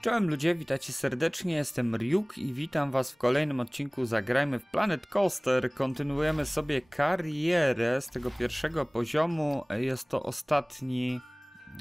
Czołem ludzie, witajcie serdecznie, jestem Ryuk i witam was w kolejnym odcinku Zagrajmy w Planet Coaster. Kontynuujemy sobie karierę z tego pierwszego poziomu. Jest to ostatni,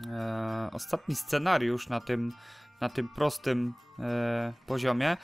e, ostatni scenariusz na tym, na tym prostym e, poziomie.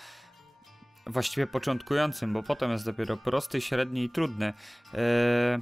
Właściwie początkującym, bo potem jest dopiero prosty, średni i trudny. E,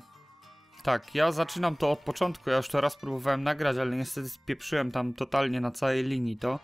tak, ja zaczynam to od początku, ja już to raz próbowałem nagrać, ale niestety spieprzyłem tam totalnie na całej linii to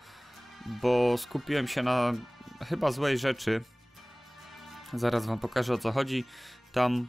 bo skupiłem się na chyba złej rzeczy. Zaraz wam pokażę o co chodzi. Tam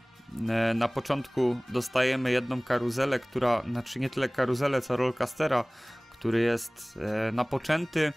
e, na początku dostajemy jedną karuzelę, która, znaczy nie tyle karuzelę, co rollcastera, który jest e, napoczęty,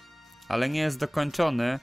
ale nie jest dokończony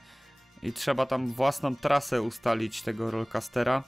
i trzeba tam własną trasę ustalić tego rollcastera.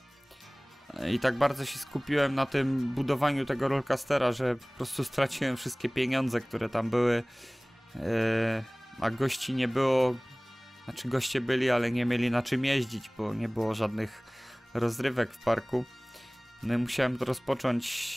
I tak bardzo się skupiłem na tym budowaniu tego rollcastera, że po prostu straciłem wszystkie pieniądze, które tam były. A gości nie było, znaczy goście byli, ale nie mieli na czym jeździć, bo nie było żadnych rozrywek w parku. No i musiałem to rozpocząć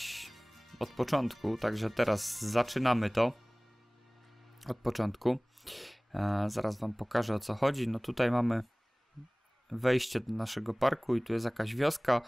od początku, także teraz zaczynamy to od początku. E, zaraz wam pokażę o co chodzi. No tutaj mamy wejście do naszego parku i tu jest jakaś wioska.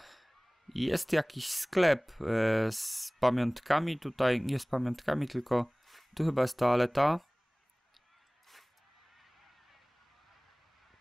Jest jakiś sklep e, z pamiątkami. Tutaj nie z pamiątkami, tylko tu chyba jest toaleta.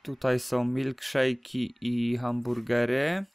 Tutaj są milkshake'i i hamburgery.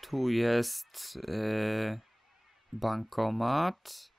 Tu jest yy, bankomat.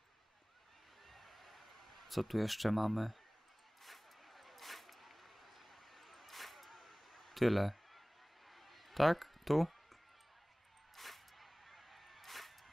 Co tu jeszcze mamy? Tyle. Tak? Tu?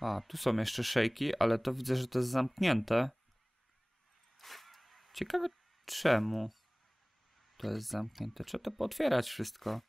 A, tu są jeszcze szejki, ale to widzę, że to jest zamknięte. Ciekawe, Czemu? To jest zamknięte. Trzeba to potwierać wszystko.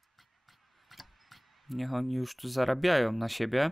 Niech oni już tu zarabiają na siebie.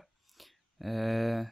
Eee...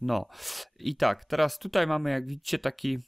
No. I tak, teraz tutaj mamy, jak widzicie, taki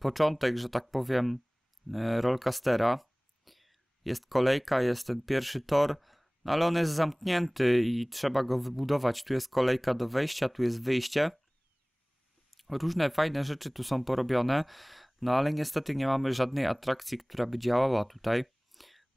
początek, że tak powiem, e, rollcastera. Jest kolejka, jest ten pierwszy tor, no ale on jest zamknięty i trzeba go wybudować. Tu jest kolejka do wejścia, tu jest wyjście. Różne fajne rzeczy tu są porobione, no ale niestety nie mamy żadnej atrakcji, która by działała tutaj.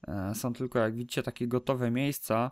E, są tylko, jak widzicie, takie gotowe miejsca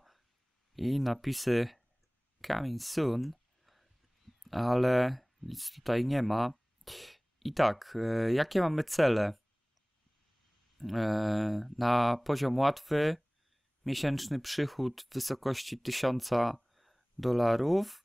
i napisy coming soon, ale nic tutaj nie ma. I tak, e, jakie mamy cele? E, na poziom łatwy miesięczny przychód w wysokości 1000 dolarów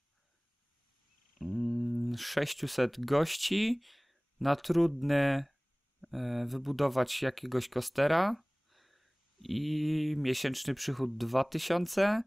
600 mm, gości. Na trudny e, wybudować jakiegoś kostera i miesięczny przychód 2000.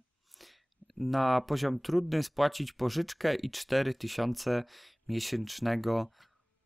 Na poziom trudny spłacić pożyczkę i 4000 miesięcznego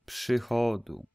przychodu.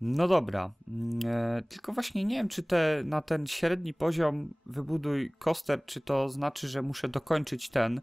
No dobra, mm, e, tylko właśnie nie wiem, czy te, na ten średni poziom wybuduj koster, czy to znaczy, że muszę dokończyć ten,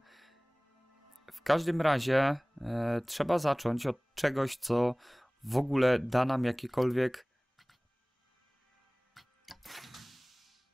w każdym razie e, trzeba zacząć od czegoś, co w ogóle da nam jakiekolwiek.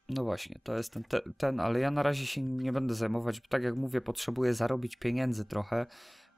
No właśnie, to jest ten, ten, ale ja na razie się nie będę zajmować, bo tak jak mówię, potrzebuję zarobić pieniędzy trochę,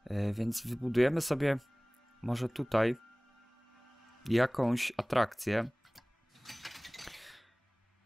e, więc wybudujemy sobie może tutaj jakąś atrakcję.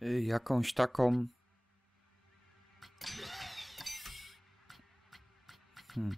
E, jakąś taką Hmm.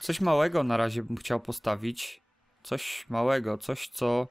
Coś małego na razie bym chciał postawić. Coś małego, coś co...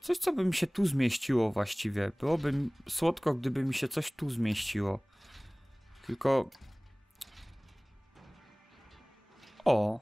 Coś, co by mi się tu zmieściło właściwie. Byłoby słodko, gdyby mi się coś tu zmieściło. Tylko... O!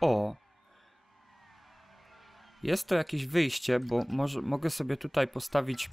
O! Jest to jakieś wyjście, bo może, mogę sobie tutaj postawić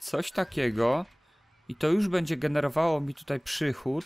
coś takiego i to już będzie generowało mi tutaj przychód.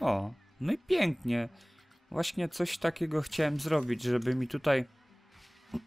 O, no i pięknie. Właśnie coś takiego chciałem zrobić, żeby mi tutaj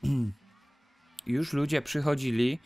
już ludzie przychodzili.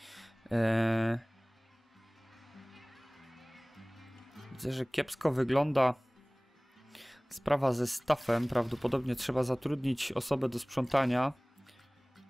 Eee... Widzę, że kiepsko wygląda sprawa ze stafem. Prawdopodobnie trzeba zatrudnić osobę do sprzątania.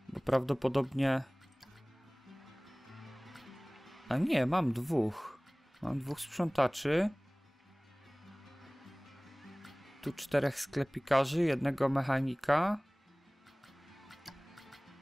Bo prawdopodobnie... A nie, mam dwóch. Mam dwóch sprzątaczy. Tu czterech sklepikarzy, jednego mechanika.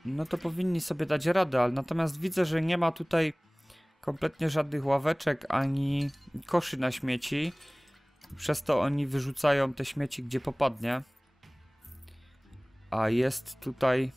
No to powinni sobie dać radę, ale natomiast widzę, że nie ma tutaj kompletnie żadnych ławeczek ani koszy na śmieci. Przez to oni wyrzucają te śmieci gdzie popadnie. A jest tutaj.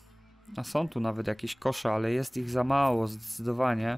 A są tu nawet jakieś kosze, ale jest ich za mało zdecydowanie.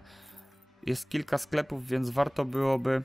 Jest kilka sklepów, więc warto byłoby,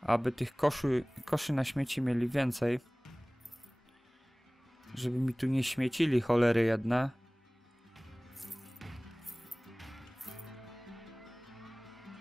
aby tych koszy, koszy na śmieci mieli więcej. Żeby mi tu nie śmiecili cholery jedne.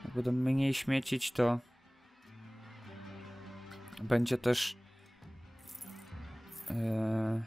Jak będą mniej śmiecić, to będzie też e,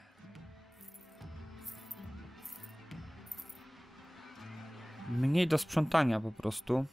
mniej do sprzątania po prostu.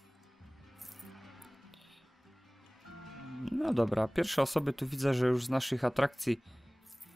No dobra, pierwsze osoby tu widzę, że już z naszych atrakcji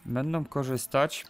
będą korzystać.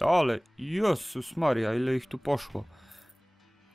Ale, Jezus Maria, ile ich tu poszło.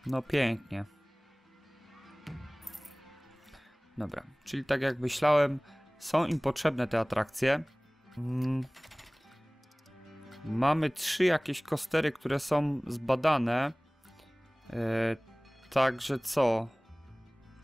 No pięknie. Dobra, czyli tak jak myślałem, są im potrzebne te atrakcje. Mm. Mamy trzy jakieś kostery, które są zbadane. Yy, także co?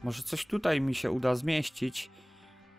Może coś tutaj mi się uda zmieścić.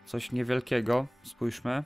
Coś niewielkiego. Spójrzmy.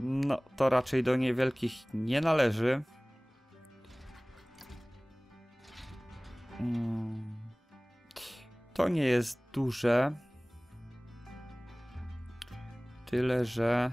No, to raczej do niewielkich nie należy. Hmm. To nie jest duże. Tyle, że...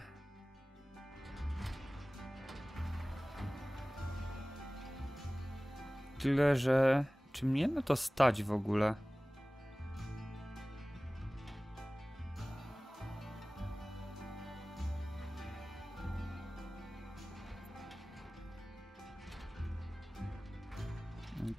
Tyle, że... Czy mnie na to stać w ogóle?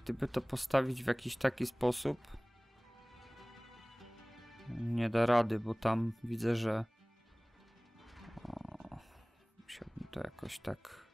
Gdyby to postawić w jakiś taki sposób, nie da rady, bo tam widzę, że o, musiałbym to jakoś tak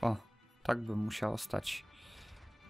o, tak bym musiało stać.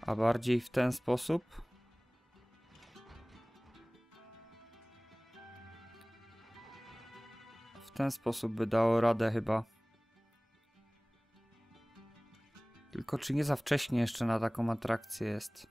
A bardziej w ten sposób? W ten sposób by dało radę chyba. Tylko czy nie za wcześnie jeszcze na taką atrakcję jest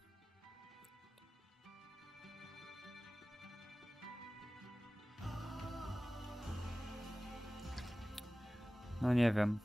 No nie wiem.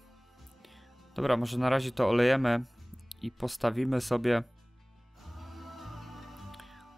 Dobra, może na razie to olejemy i postawimy sobie...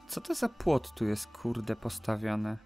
Co to za płot tu jest, kurde, postawiony?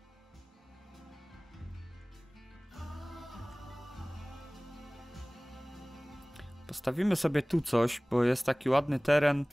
Postawimy sobie tu coś, bo jest taki ładny teren,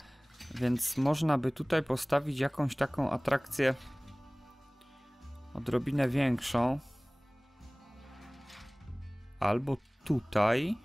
więc można by tutaj postawić jakąś taką atrakcję odrobinę większą. Albo tutaj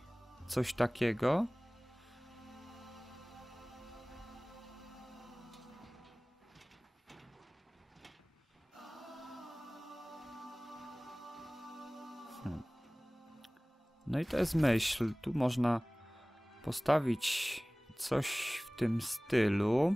coś takiego. Hmm. No i to jest myśl. Tu można postawić coś w tym stylu.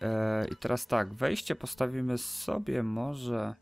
E, I teraz tak, wejście postawimy sobie może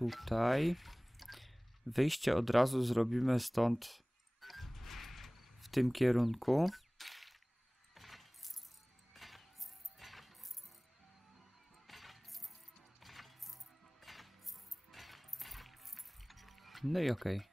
tutaj. Wyjście od razu zrobimy stąd w tym kierunku. No i okej. Okay.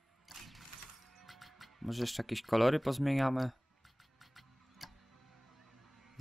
Może jeszcze jakieś kolory pozmieniamy?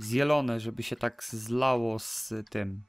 Zielone, żeby się tak zlało z tym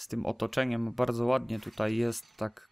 z tym otoczeniem bardzo ładnie tutaj jest tak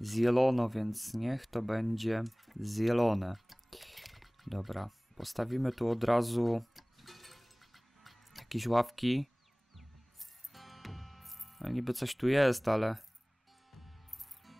zielono, więc niech to będzie zielone. Dobra, postawimy tu od razu jakieś ławki. No niby coś tu jest, ale...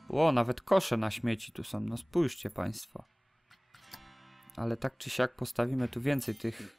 O, nawet kosze na śmieci tu są, no spójrzcie państwo. Ale tak czy siak postawimy tu więcej tych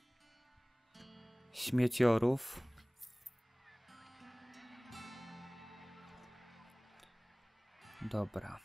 śmieciorów. Dobra.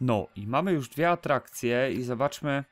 No i mamy już dwie atrakcje i zobaczmy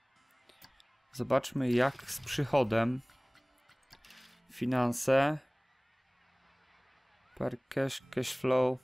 zobaczmy jak z przychodem finanse per cash, cash flow.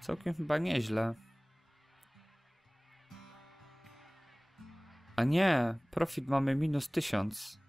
Całkiem chyba nieźle. A nie, profit mamy minus 1000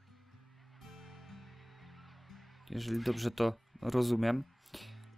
jeżeli dobrze to rozumiem.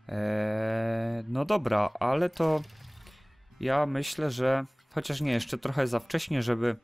Eee, no dobra, ale to ja myślę, że chociaż nie, jeszcze trochę za wcześnie, żeby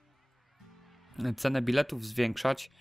cenę biletów zwiększać.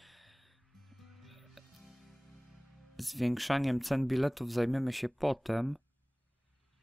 Zwiększaniem cen biletów zajmiemy się potem.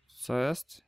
Co jest?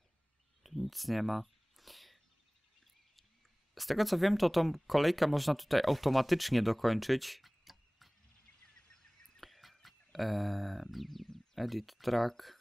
Tu nic nie ma. Z tego co wiem, to tą kolejkę można tutaj automatycznie dokończyć. Edit track.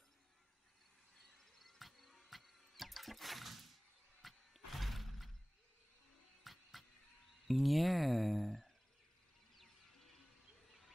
Nie.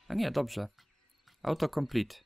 A nie, dobrze. Autocomplete.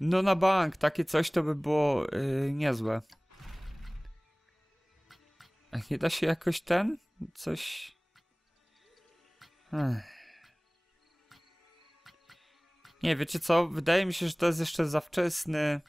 No na bank, takie coś to by było yy, niezłe. Nie da się jakoś ten? Coś... Ech. Nie, wiecie co? Wydaje mi się, że to jest jeszcze za wczesny.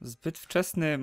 Zbyt wczesny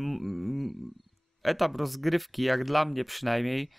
etap rozgrywki, jak dla mnie przynajmniej,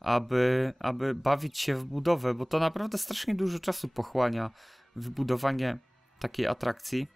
aby, aby bawić się w budowę, bo to naprawdę strasznie dużo czasu pochłania wybudowanie takiej atrakcji.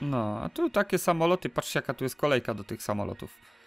No, a tu takie samoloty, patrzcie jaka tu jest kolejka do tych samolotów.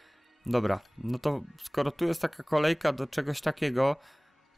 Dobra, no to skoro tu jest taka kolejka do czegoś takiego,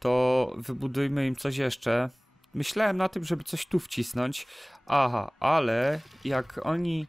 to wybudujmy im coś jeszcze. Myślałem na tym, żeby coś tu wcisnąć. Aha, ale jak oni...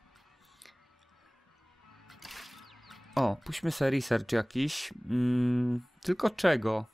O, puśćmy sobie research jakiś. Mm, tylko czego?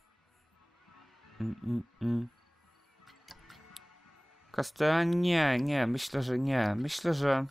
Mm, mm, mm. Nie, nie, myślę, że nie. Myślę, że...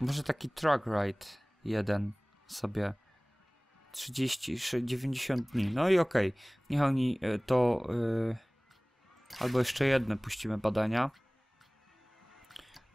Może taki truck ride jeden sobie 30, 90 dni. No i okej. Okay. Niech oni y, to yy, albo jeszcze jedne puścimy badania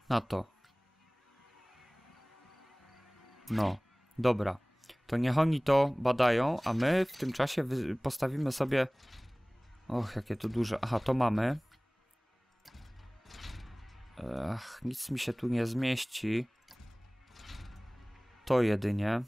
na to. No, dobra. To niech oni to badają, a my w tym czasie postawimy sobie... Och, jakie to duże. Aha, to mamy. Ach, nic mi się tu nie zmieści. To jedynie.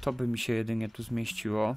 To by mi się jedynie tu zmieściło.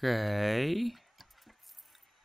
Okej. Okay.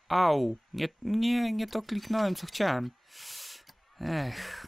Au. Nie, nie, nie to kliknąłem, co chciałem. Ech.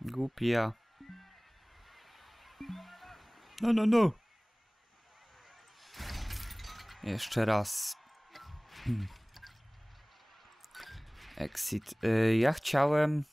Głupi ja. No, no, no. Jeszcze raz. Hmm. Exit. Y, ja chciałem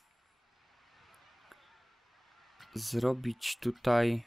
zrobić tutaj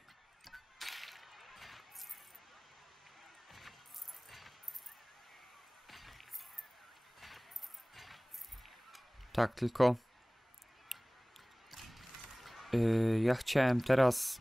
Tak, tylko... Yy, ja chciałem teraz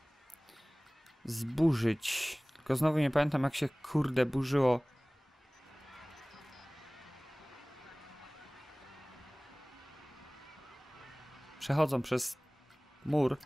zburzyć. Tylko znowu nie pamiętam jak się kurde burzyło. Przechodzą przez mur.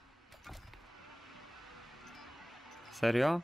Serio?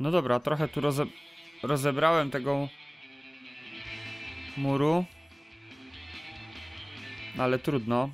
No dobra, trochę tu roze rozebrałem tego muru. ale trudno.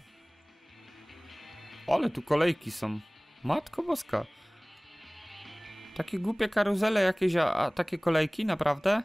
Ale tu kolejki są. Matko boska. Takie głupie karuzele jakieś, a, a takie kolejki, naprawdę?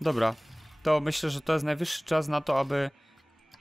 Dobra, to myślę, że to jest najwyższy czas na to, aby...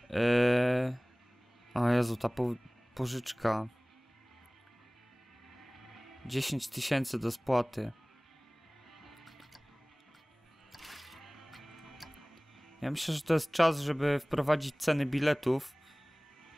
Yy... O Jezu, ta po, pożyczka. 10 tysięcy do spłaty. Ja myślę, że to jest czas, żeby wprowadzić ceny biletów.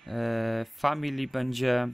E, family będzie,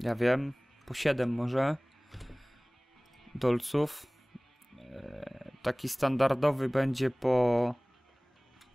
ja wiem, po 7 może dolców. E, taki standardowy będzie po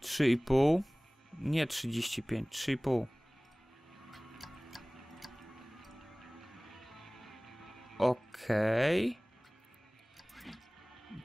3,5. Nie 35, 3,5. Okej. Okay.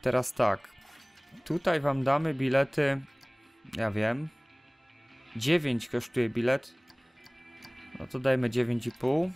Teraz tak. Tutaj wam damy bilety. Ja wiem. 9 kosztuje bilet. No to dajmy 9,5.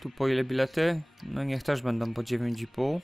Tu po ile bilety? No niech też będą po 9,5.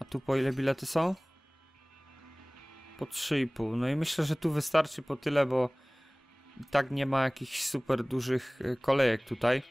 A tu po ile bilety są? Po 3,5. No i myślę, że tu wystarczy po tyle, bo i tak nie ma jakichś super dużych y, kolejek tutaj.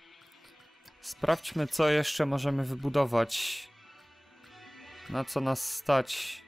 Sprawdźmy, co jeszcze możemy wybudować. Na co nas stać.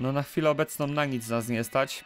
No na chwilę obecną na nic nas nie stać.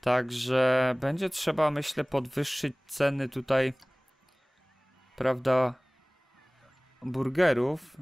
Także będzie trzeba, myślę, podwyższyć ceny tutaj, prawda, burgerów.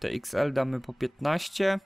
Te XL damy po 15.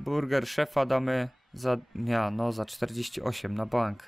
Burger szefa damy za, nie, no za 48 na bank.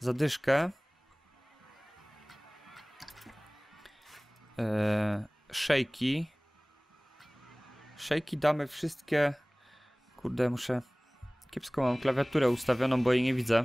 Zadyszkę. Eee, szejki. Szejki damy wszystkie. Kurde, muszę. Kiepsko mam klawiaturę ustawioną, bo jej nie widzę.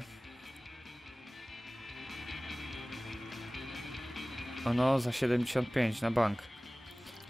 No, za 75 na bank.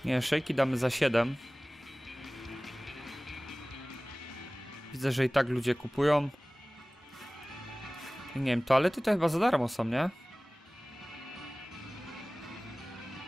Nie, szejki damy za 7. Widzę, że i tak ludzie kupują. Nie wiem, toalety to chyba za darmo są, nie?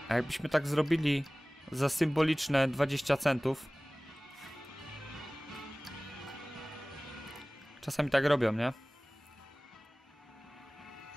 A jakbyśmy tak zrobili za symboliczne 20 centów. Czasami tak robią, nie?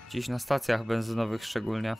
Gdzieś na stacjach benzynowych szczególnie.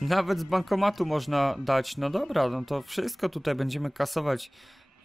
Nawet z bankomatu można dać. No dobra, no to wszystko tutaj będziemy kasować.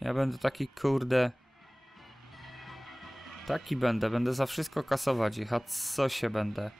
Ja będę taki kurde. Taki będę, będę za wszystko kasować a co się będę?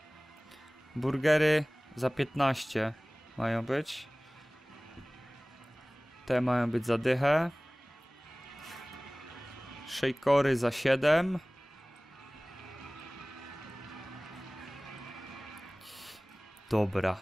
Burgery za 15 mają być. Te mają być za dychę. Shakeory za 7. Dobra.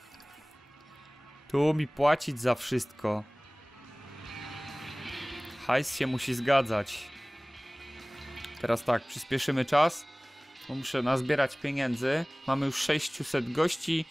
Tu mi płacić za wszystko. Hajs się musi zgadzać. Teraz tak, przyspieszymy czas. Muszę nazbierać pieniędzy. Mamy już 600 gości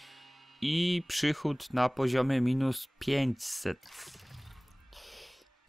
i przychód na poziomie minus 500.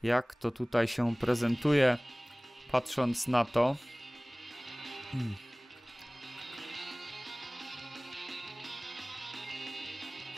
Jak to tutaj się prezentuje, patrząc na to. Hmm.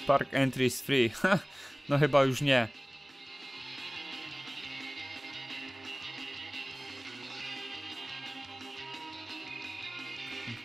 Park entry is free. no chyba już nie.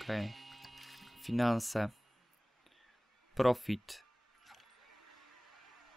Okay. Finanse. Profit.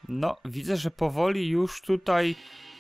No, widzę, że powoli już tutaj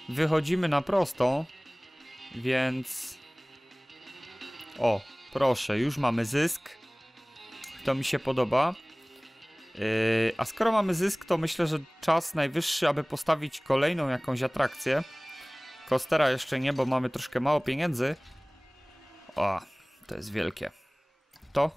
wychodzimy na prostą. Więc... O, proszę, już mamy zysk. To mi się podoba. Yy, a skoro mamy zysk, to myślę, że czas najwyższy, aby postawić kolejną jakąś atrakcję. Kostera jeszcze nie, bo mamy troszkę mało pieniędzy. O, to jest wielkie. To?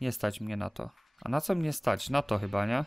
Nie stać mnie na to. A na co mnie stać? Na to chyba, nie?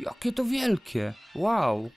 Jakie to wielkie! Wow!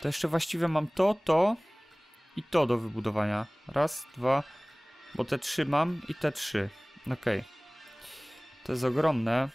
To jeszcze właściwie mam to, to i to do wybudowania. Raz, dwa, bo te trzy mam i te trzy. Okay. To jest ogromne.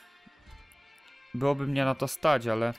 Byłoby mnie na to stać, ale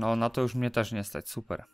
No, na to już mnie też nie stać, super.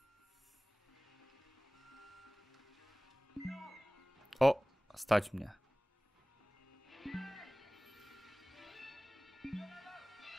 O, stać mnie.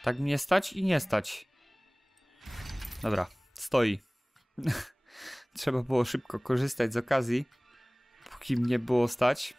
Tak mnie stać i nie stać. Dobra, stoi. Trzeba było szybko korzystać z okazji, póki mnie było stać.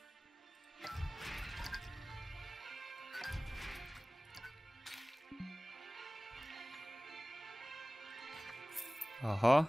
Aha.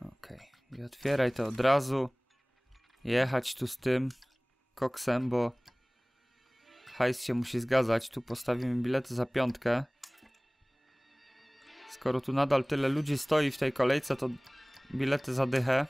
Okej. I otwieraj to od razu. Jechać tu z tym koksem, bo hajs się musi zgadzać. Tu postawimy bilety za piątkę. Skoro tu nadal tyle ludzi stoi w tej kolejce, to bilety za dychę.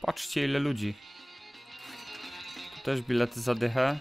Patrzcie ile ludzi. Też bilety za dychę.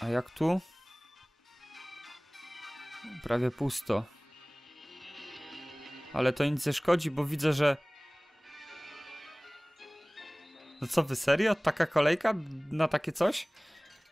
A jak tu? Prawie pusto. Ale to nic nie szkodzi, bo widzę, że... No co wy, serio? Taka kolejka na takie coś?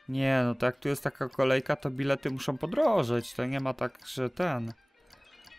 Nie, no to jak tu jest taka kolejka, to bilety muszą podrożeć. To nie ma tak, że ten...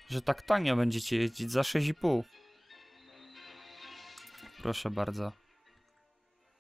Że tak tanio będziecie jeździć za 6,5. Proszę bardzo.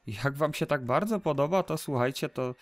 Jak wam się tak bardzo podoba, to słuchajcie, to...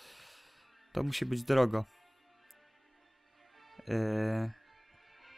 To musi być drogo. Yy...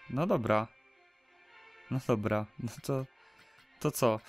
No dobra. No dobra, no to... To co?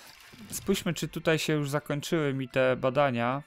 Spójrzmy, czy tutaj się już zakończyły mi te badania.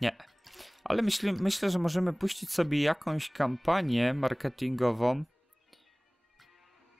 Nie. Ale myślę, myślę, że możemy puścić sobie jakąś kampanię marketingową.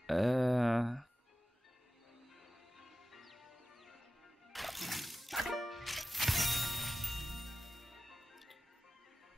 Eee...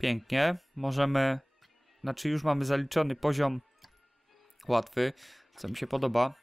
Pięknie. Możemy... Znaczy już mamy zaliczony poziom łatwy, co mi się podoba.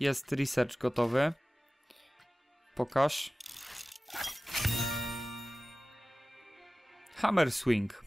Jest research gotowy. Pokaż. Hammer Swing.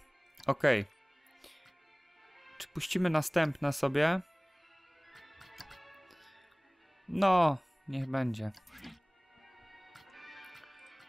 Ok. Czy puścimy następne sobie? No, niech będzie.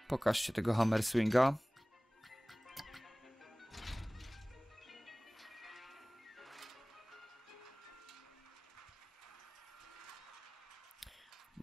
Pokażcie tego Hammer Swinga.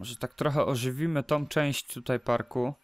Może tak trochę ożywimy tą część tutaj parku.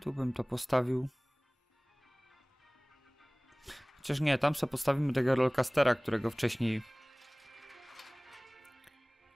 Tu bym to postawił. Chociaż nie, tam sobie postawimy tego rollcastera, którego wcześniej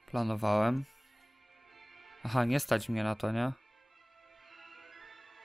planowałem. Aha, nie stać mnie na to, nie?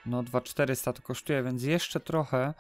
No 2400 to kosztuje, więc jeszcze trochę.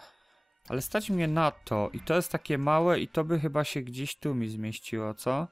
Ale stać mnie na to i to jest takie małe i to by chyba się gdzieś tu mi zmieściło, co?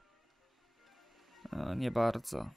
No, nie bardzo.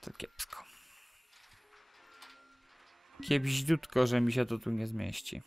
To kiepsko. Kiepździutko, że mi się to tu nie zmieści.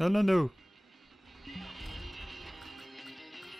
No, no, no.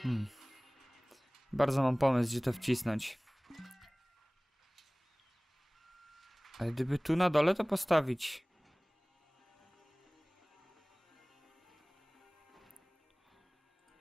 Hmm. Bardzo mam pomysł, gdzie to wcisnąć. A gdyby tu na dole to postawić.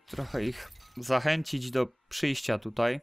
Trochę ich zachęcić do przyjścia tutaj.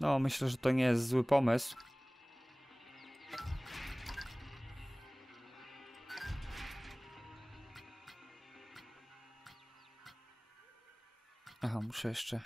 No, myślę, że to nie jest zły pomysł. Aha, muszę jeszcze...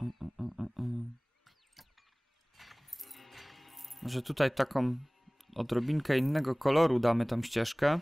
Mm, mm, mm, Może tutaj taką odrobinkę innego koloru damy tą ścieżkę.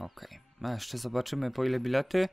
Ok, a jeszcze zobaczymy po ile bilety.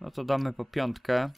No to damy po piątkę.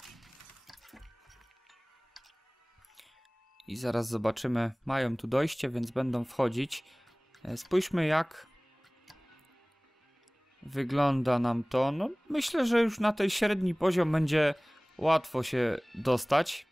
I zaraz zobaczymy. Mają tu dojście, więc będą wchodzić. E, spójrzmy jak wygląda nam to. No, myślę, że już na tej średni poziom będzie łatwo się dostać.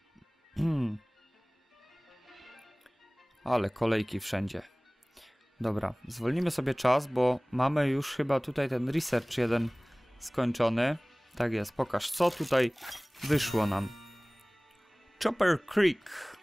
Hmm. Ale kolejki wszędzie. Dobra, zwolnimy sobie czas, bo mamy już chyba tutaj ten research jeden skończony. Tak jest, pokaż co tutaj wyszło nam. Chopper Creek.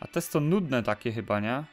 A to jest to nudne takie chyba, nie?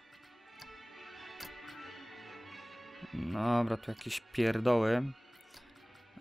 Dobra, tu jakieś pierdoły.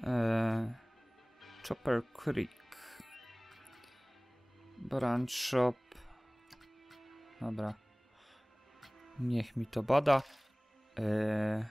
Eee, Chopper Creek. Branch Shop. Dobra. Niech mi to bada. Eee...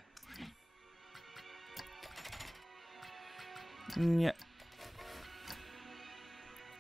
Nie.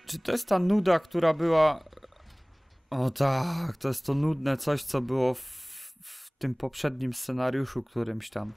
Czy to jest ta nuda, która była... O tak, to jest to nudne coś, co było w, tym poprzednim scenariuszu którymś tam.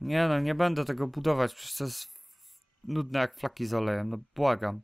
Nie no, nie będę tego budować, przecież to jest nudne jak flaki z olejem, no błagam.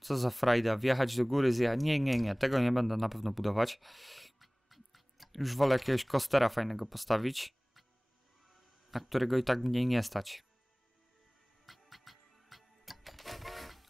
Co za frajda, wjechać do góry, zjechać. Nie, nie, nie, tego nie będę na pewno budować. Już wolę jakiegoś kostera fajnego postawić. Na którego i tak mnie nie stać.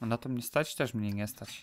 A na to mnie stać? Też mnie nie stać.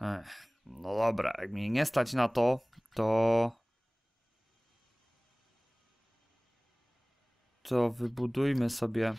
Ech, no dobra, jak mnie nie stać na to, to... To wybudujmy sobie...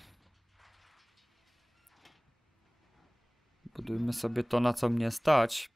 Budujmy sobie to, na co mnie stać.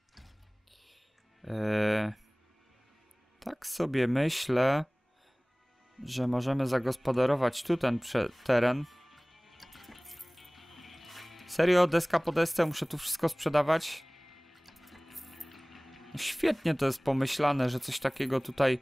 Eee, tak sobie myślę, że możemy zagospodarować tu ten teren. Serio, deska po desce, muszę tu wszystko sprzedawać? Świetnie to jest pomyślane, że coś takiego tutaj,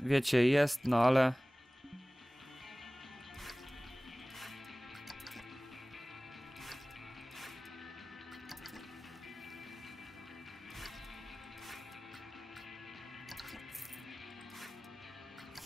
wiecie, jest, no ale...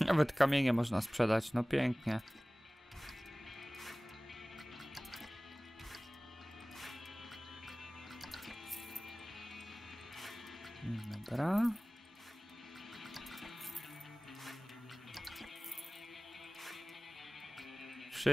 Nawet kamienie można sprzedać, no pięknie.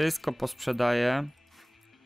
Wszystko posprzedaję.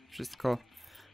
Wszystko,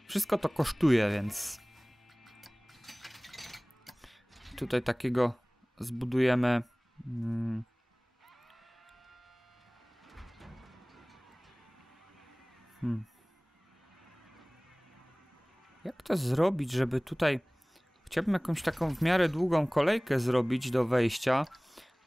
wszystko to kosztuje, więc tutaj takiego zbudujemy mm, Hmm. Jak to zrobić, żeby tutaj... Chciałbym jakąś taką w miarę długą kolejkę zrobić do wejścia.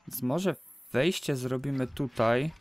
Więc może wejście zrobimy tutaj.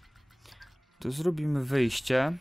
Tu zrobimy wyjście.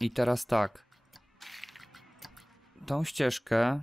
I teraz tak. Tą ścieżkę.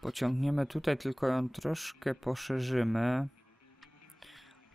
Pociągniemy tutaj, tylko ją troszkę poszerzymy.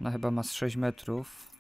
Ona chyba ma z 6 metrów.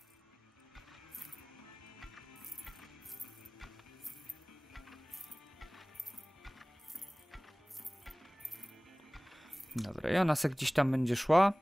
Dobra, i ona se gdzieś tam będzie szła.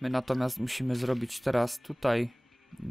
My natomiast musimy zrobić teraz tutaj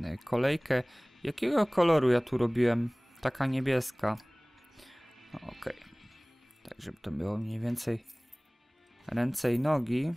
e, kolejkę. Jakiego koloru ja tu robiłem? Taka niebieska. Ok. Tak, żeby to było mniej więcej ręce i nogi.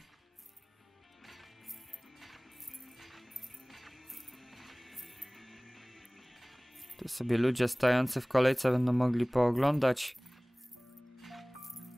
Tu sobie ludzie stojący w kolejce będą mogli pooglądać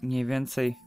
mniej więcej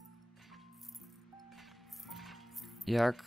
jak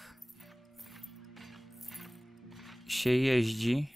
się jeździ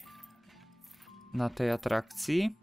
na tej atrakcji.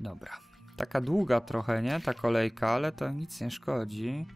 Dobra. Taka długa trochę, nie? Ta kolejka, ale to nic nie szkodzi.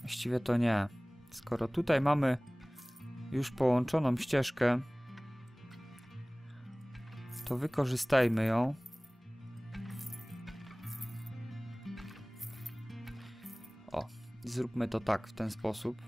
Właściwie to nie. Skoro tutaj mamy już połączoną ścieżkę to wykorzystajmy ją. Zróbmy to tak, w ten sposób.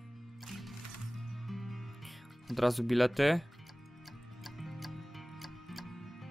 Od razu bilety.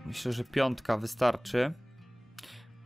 Myślę, że piątka wystarczy.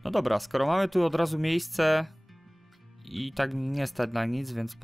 No dobra, skoro mamy tu od razu miejsce i tak nie stać na nic, więc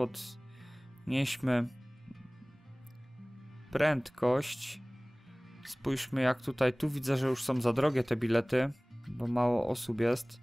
podnieśmy prędkość. Spójrzmy jak tutaj, tu widzę, że już są za drogie te bilety, bo mało osób jest.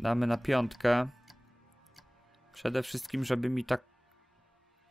Damy na piątkę. Przede wszystkim, żeby mi ta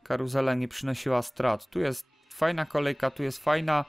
karuzela nie przynosiła strat. Tu jest fajna kolejka, tu jest fajna.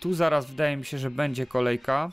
Tu zaraz wydaje mi się, że będzie kolejka.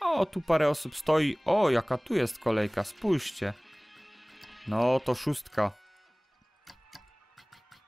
O, O, tu parę osób stoi. O, jaka tu jest kolejka, spójrzcie. No, to szóstka.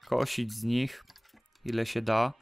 Kosić z nich, ile się da.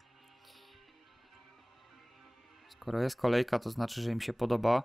Skoro jest kolejka, to znaczy, że im się podoba.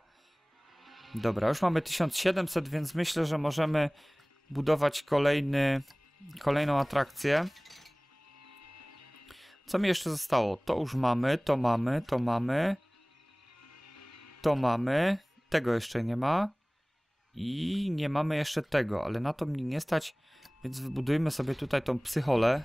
Dobra, już mamy 1700, więc myślę, że możemy budować kolejny, kolejną atrakcję. Co mi jeszcze zostało? To już mamy, to mamy, to mamy. To mamy. Tego jeszcze nie ma. I nie mamy jeszcze tego, ale na to mnie nie stać, więc wybudujmy sobie tutaj tą psycholę.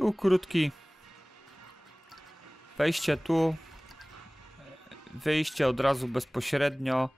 Tu krótki. Wejście tu. Wyjście od razu bezpośrednio.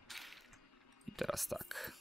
I teraz tak.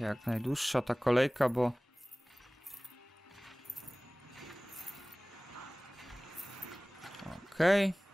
Jak najdłuższa ta kolejka, bo... Okej. Okay.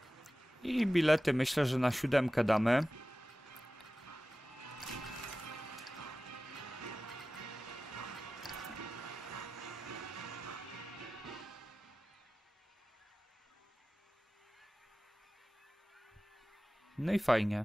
I bilety myślę, że na siódemkę damy. No i fajnie.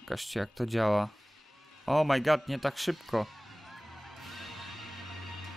Pokażcie jak to działa. Oh my god, nie tak szybko.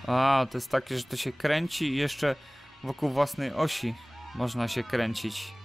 A, to jest takie, że to się kręci i jeszcze wokół własnej osi można się kręcić.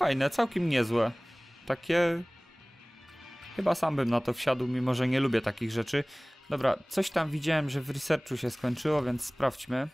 Fajne, całkiem niezłe. Takie... Chyba sam bym na to wsiadł, mimo że nie lubię takich rzeczy. Dobra, coś tam widziałem, że w researchu się skończyło, więc sprawdźmy.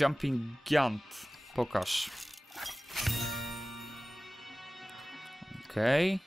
Jumping Giant. Pokaż. Okay.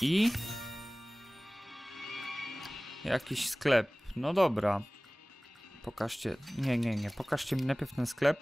I... Jakiś sklep. No dobra. Pokażcie. Nie, nie, nie. Pokażcie mi najpierw ten sklep.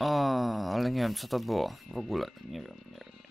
O, ale nie wiem co to było. W ogóle. Nie wiem, nie wiem.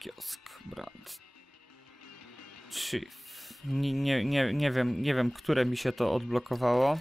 Kiosk, brand. Chief. Nie, nie, nie, nie wiem, nie wiem, które mi się to odblokowało.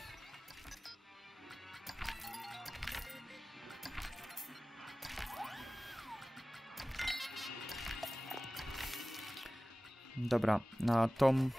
Dobra, na tą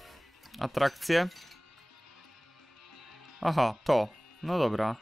atrakcję. Aha, to. No dobra.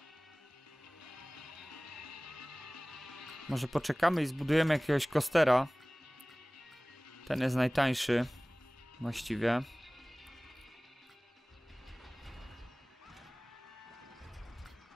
Może poczekamy i zbudujemy jakiegoś kostera. Ten jest najtańszy. Właściwie.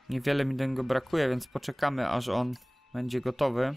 Niewiele mi do niego brakuje, więc poczekamy aż on będzie gotowy.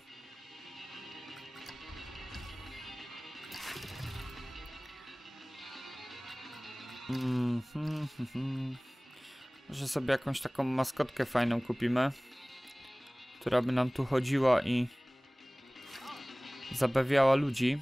Mm -hmm, Że sobie jakąś taką maskotkę fajną kupimy. Która by nam tu chodziła i zabawiała ludzi.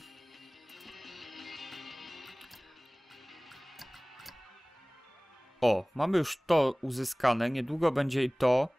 O, mamy już to uzyskane. Niedługo będzie i to.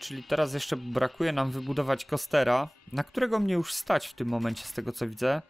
Czyli teraz jeszcze brakuje nam wybudować kostera, na którego mnie już stać w tym momencie, z tego co widzę.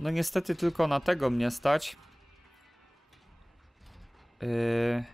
No niestety tylko na tego mnie stać. Yy...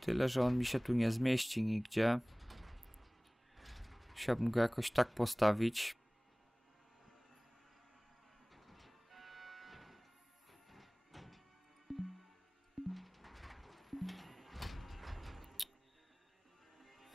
Tyle, że on mi się tu nie zmieści nigdzie. Chciałbym go jakoś tak postawić.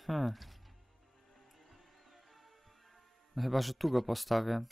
Hmm. No chyba, że tu go postawię.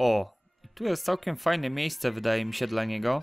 O. Tu jest całkiem fajne miejsce, wydaje mi się, dla niego.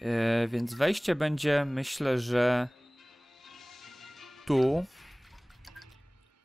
Yy, więc wejście będzie, myślę, że tu.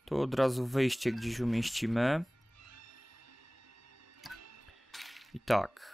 Tu od razu wyjście gdzieś umieścimy. I tak.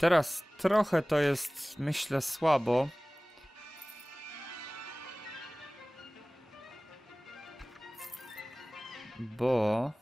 Teraz trochę to jest, myślę, słabo. Bo...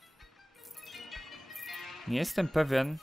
Nie jestem pewien,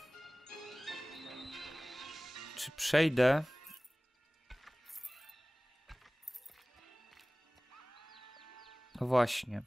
czy przejdę No właśnie.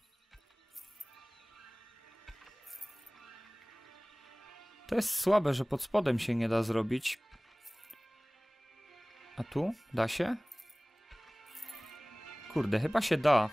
To jest słabe, że pod spodem się nie da zrobić. A tu? Da się? Kurde, chyba się da.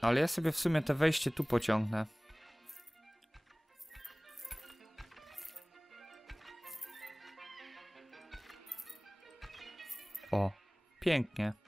Ale ja sobie w sumie te wejście tu pociągnę. O, pięknie.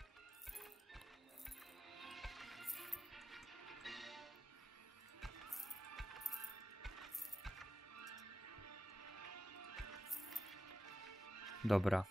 Dobra.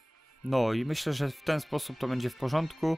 No i myślę, że w ten sposób to będzie w porządku.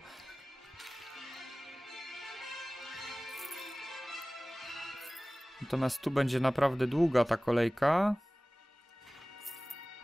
Natomiast tu będzie naprawdę długa ta kolejka.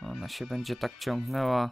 Ona się będzie tak ciągnęła.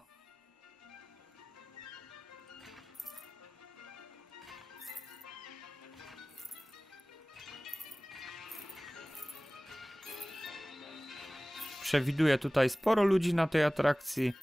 Przewiduję tutaj sporo ludzi na tej atrakcji.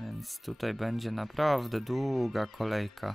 Więc tutaj będzie naprawdę długa kolejka.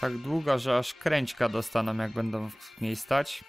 Tak długa, że aż kręćka dostaną, jak będą w niej stać.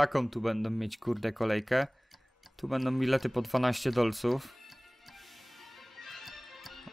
Taką tu będą mieć, kurde, kolejkę. Tu będą bilety po 12 dolców.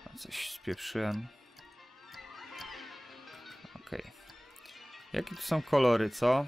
O, coś spieprzyłem. Okej. Okay. Jakie tu są kolory, co?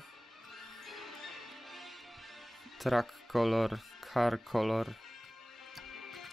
Track color, car color.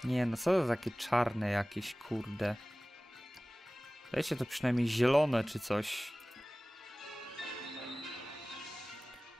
Nie, no co to takie czarne jakieś, kurde. Dajcie to przynajmniej zielone czy coś.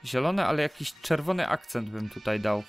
Zielone, ale jakiś czerwony akcent bym tutaj dał.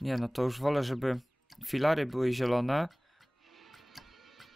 Nie, no to już wolę, żeby filary były zielone.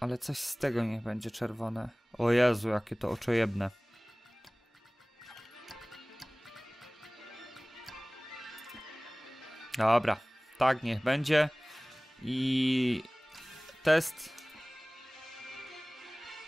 Ale coś z tego niech będzie czerwone. O Jezu, jakie to oczojebne. Dobra, tak niech będzie. I test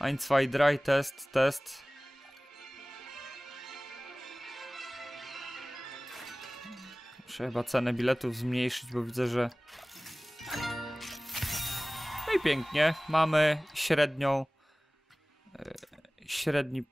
Ein, zwei, drei, test, test. Muszę chyba cenę biletów zmniejszyć, bo widzę, że... No i pięknie. Mamy średnią... E, średni...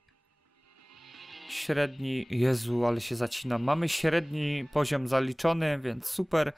Średni... Jezu, ale się zacina. Mamy średni poziom zaliczony, więc super.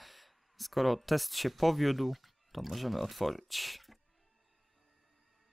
Skoro test się powiódł, to możemy otworzyć.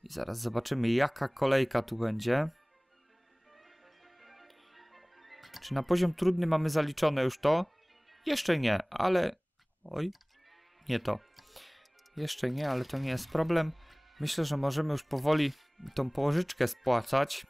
I zaraz zobaczymy, jaka kolejka tu będzie. Czy na poziom trudny mamy zaliczone już to? Jeszcze nie, ale... Oj, nie to. Jeszcze nie, ale to nie jest problem. Myślę, że możemy już powoli tą pożyczkę spłacać.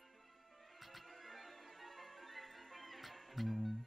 Hmm.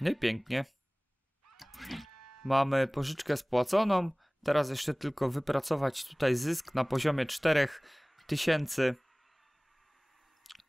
No i pięknie. Mamy pożyczkę spłaconą. Teraz jeszcze tylko wypracować tutaj zysk na poziomie 4000.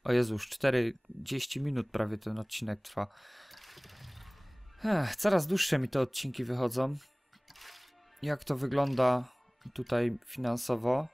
O Jezu, już 40 minut prawie ten odcinek trwa. Ech, coraz dłuższe mi te odcinki wychodzą. Jak to wygląda tutaj finansowo?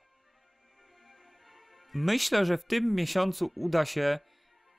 Myślę, że w tym miesiącu uda się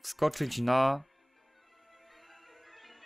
wskoczyć na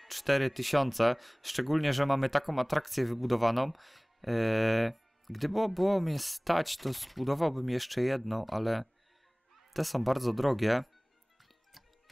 4000, szczególnie, że mamy taką atrakcję wybudowaną. E, gdyby było, mnie stać, to zbudowałbym jeszcze jedną, ale te są bardzo drogie.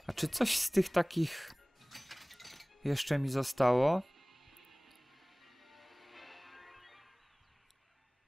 A czy coś z tych takich jeszcze mi zostało?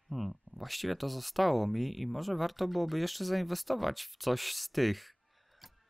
Hmm, właściwie to zostało mi i może warto byłoby jeszcze zainwestować w coś z tych.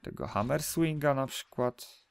tego Hammer Swinga na przykład.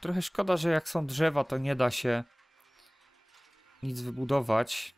Trochę szkoda, że jak są drzewa, to nie da się nic wybudować.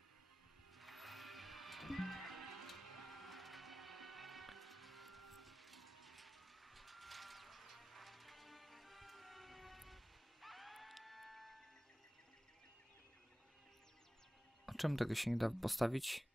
A czemu tego się nie da postawić?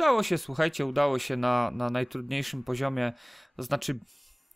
Udało się, słuchajcie, udało się na, na najtrudniejszym poziomie, to znaczy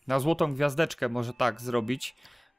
na złotą gwiazdeczkę może tak zrobić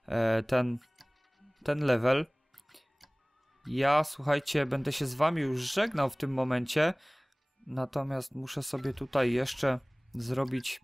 e, ten, ten level. Ja, słuchajcie, będę się z wami już żegnał w tym momencie, natomiast muszę sobie tutaj jeszcze zrobić...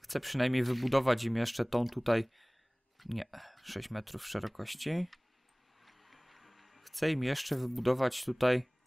Chcę przynajmniej wybudować im jeszcze tą tutaj... Nie, 6 metrów szerokości. Chcę im jeszcze wybudować tutaj...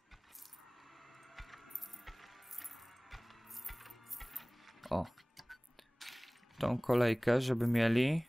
Tą kolejkę, żeby mieli.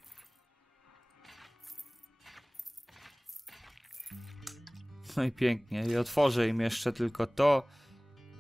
No i pięknie. I otworzę im jeszcze tylko to.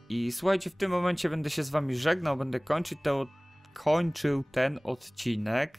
I słuchajcie, w tym momencie będę się z wami żegnał, będę kończyć te, kończył ten odcinek.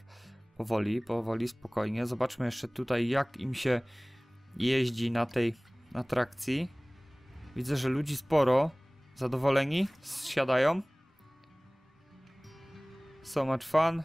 Powoli, powoli, spokojnie. Zobaczmy jeszcze tutaj, jak im się jeździ na tej atrakcji. Widzę, że ludzi sporo. Zadowoleni? Siadają. So much fun.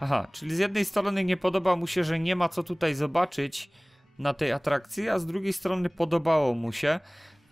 Aha, czyli z jednej strony nie podoba mu się, że nie ma co tutaj zobaczyć na tej atrakcji, a z drugiej strony podobało mu się.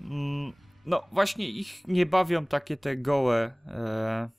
Mm, no właśnie ich nie bawią takie te gołe, e,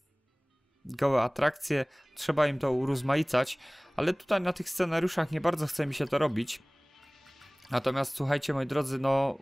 gołe atrakcje, trzeba im to urozmaicać, ale tutaj na tych scenariuszach nie bardzo chce mi się to robić. Natomiast słuchajcie moi drodzy, no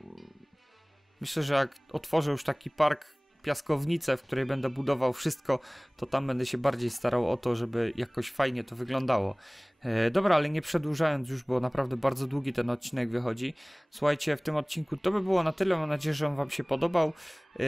myślę, że jak otworzę już taki park piaskownicę, w której będę budował wszystko, to tam będę się bardziej starał o to, żeby jakoś fajnie to wyglądało. E, dobra, ale nie przedłużając już, bo naprawdę bardzo długi ten odcinek wychodzi. Słuchajcie, w tym odcinku to by było na tyle. Mam nadzieję, że on Wam się podobał. E,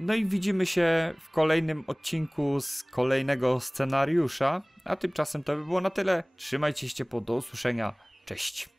no i widzimy się w kolejnym odcinku z kolejnego scenariusza. A tymczasem to by było na tyle. Trzymajcie się po do usłyszenia. Cześć.